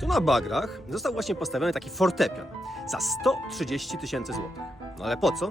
Tu na Bagrach został właśnie postawiony taki fortepian za 130 tysięcy złotych. No ale po co?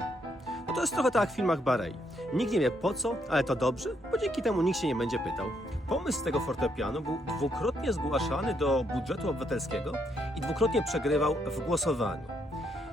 No to jest trochę tak jak w filmach Barei. Nikt nie wie po co, ale to dobrze, bo dzięki temu nikt się nie będzie pytał. Pomysł tego fortepianu był dwukrotnie zgłaszany do budżetu obywatelskiego i dwukrotnie przegrywał w głosowaniu.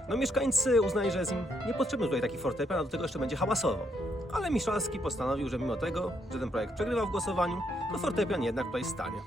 No mieszkańcy uznali, że jest im niepotrzebny tutaj taki fortepian, a do tego jeszcze będzie hałasował. Ale Miszalski postanowił, że mimo tego, że ten projekt przegrywał w głosowaniu, to fortepian jednak tutaj stanie.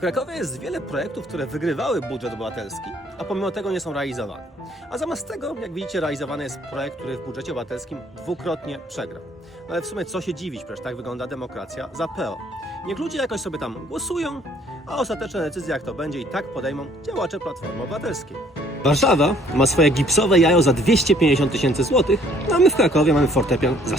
W Krakowie jest wiele projektów, które wygrywały budżet obywatelski, a pomimo tego nie są realizowane. A zamiast tego, jak widzicie, realizowany jest projekt, który w budżecie obywatelskim dwukrotnie przegrał. No ale w sumie co się dziwić, przecież tak wygląda demokracja za PO. Niech ludzie jakoś sobie tam głosują, a ostateczne decyzje, jak to będzie, i tak podejmą działacze Platformy Obywatelskiej. Warszawa ma swoje gipsowe jajo za 250 tysięcy złotych, a my w Krakowie mamy fortepian za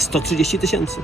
130 tysięcy.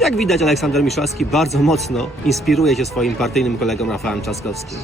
Jak widać, Aleksander Miszalski bardzo mocno inspiruje się swoim partyjnym kolegą Rafałem Trzaskowskim.